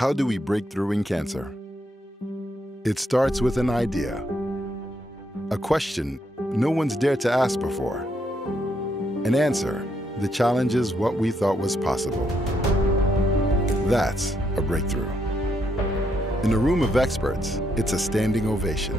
How do we break through in cancer? It starts with an idea, a question no one's dared to ask before. An answer that challenges what we thought was possible. That's a breakthrough. In a room of experts, it's a standing ovation,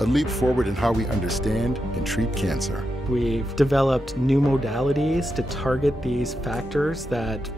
a leap forward in how we understand and treat cancer. We've developed new modalities to target these factors that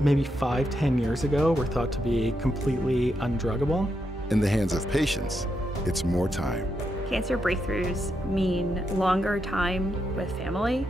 maybe five, ten years ago were thought to be completely undruggable. In the hands of patients, it's more time. Cancer breakthroughs mean longer time with family,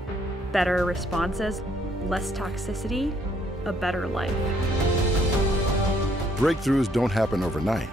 better responses, less toxicity, a better life. Breakthroughs don't happen overnight.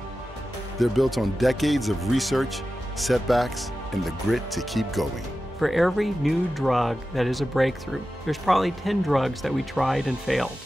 They're built on decades of research, setbacks, and the grit to keep going. For every new drug that is a breakthrough, there's probably 10 drugs that we tried and failed.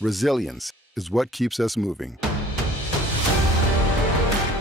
Resilience is what keeps us moving.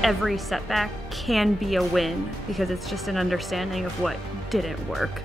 Every setback can be a win because it's just an understanding of what didn't work.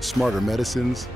Smarter medicines,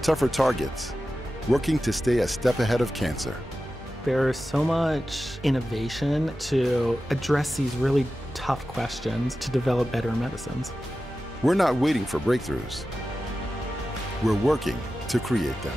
tougher targets, working to stay a step ahead of cancer. There's so much innovation to address these really tough questions to develop better medicines. We're not waiting for breakthroughs. We're working to create them.